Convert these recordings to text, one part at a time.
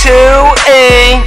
tooE.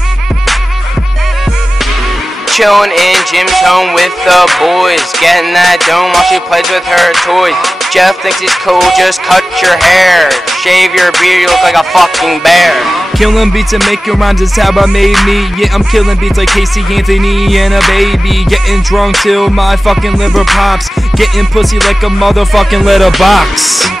Chillin' in Jim's home with the boys, getting that dome while she plays with her toys. Jeff thinks he's cool, just cut your hair, shave your beard, you look like a fucking bear. Killing beats and making rhymes is how I made me. Yeah, I'm killing beats like Casey Anthony and a baby. Getting drunk till my fucking liver pops. Getting pussy like a motherfucking litter box.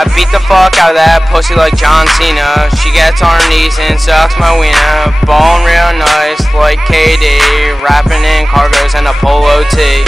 I beat the fuck out of that pussy like John Cena. She gets on her knees and sucks my wiener. Ballin' real nice like KD. Rapping in cargos and a polo tee.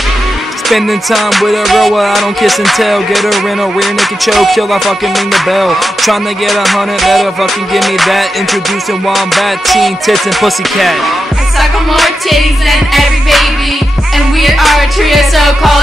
Spending time with a girl where I don't kiss and tell. Get her in a rear naked choke till I fucking ring the bell. Trying to get a hundred, let her fucking give me that. Introducing wombat, teen tits, and pussycat. I suck on more titties than every baby. And we are a trio, so call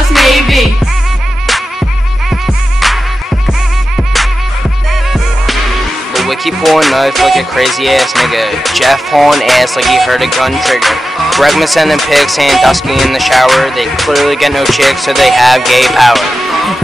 Wiki pulling knife like a crazy ass nigga. Jeff pulling ass like he heard a gun trigger. Bregman sending pics saying dusky in the shower. They clearly get no chicks, so they have gay power.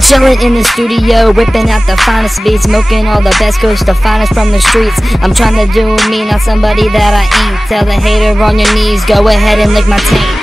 Chillin' in the studio, whipping out the finest beats, smoking all the best coast, the finest from the streets. I'm trying to do me, not somebody that I ain't. Tell the hater on your knees, go ahead and lick my taint.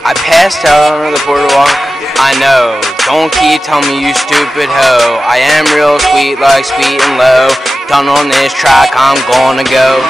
I passed out on the boardwalk. I know. Don't keep telling me you stupid hoe. I am real sweet, like sweet and low. Done on this track, I'm gonna go.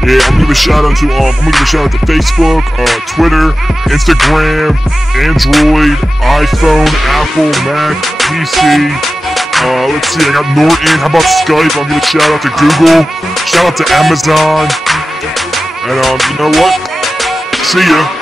Yeah, I'm gonna give a shout out to um, I'm gonna give a shout out to Facebook, uh, Twitter, Instagram, Android, iPhone, Apple, Mac, PC. Uh, let's see, I got Norton. How about Skype? I'll give a shout out to Google. Shout out to Amazon. And um, you know what? See ya.